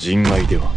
人外では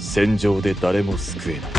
戦場で誰も救えない。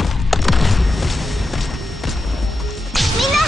みんな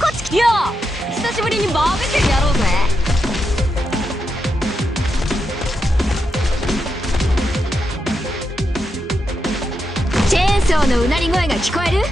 こっち来よ。久しぶりにバーベキューやろうぜ。チェーンソーのうなり声が聞こえる？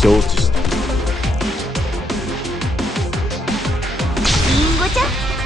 承知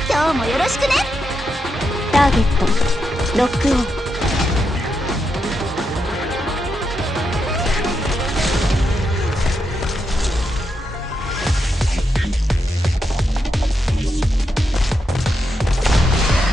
今日もよろしくね。ターゲットロックオン。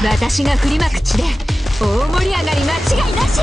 私が振りまく地で大盛り上がり間違いなし。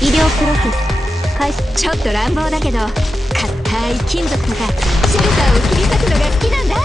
医療プロフ開始。ちょっと乱暴だけど硬い金属とかシェルターを切り裂くのが好きなんだ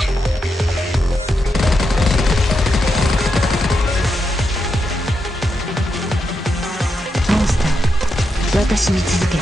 私に続け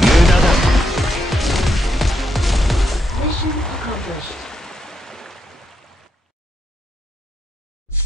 無駄だ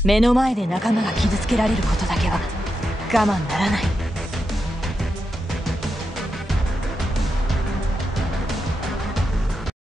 目の前で仲間が傷つけられることだけは我慢ならない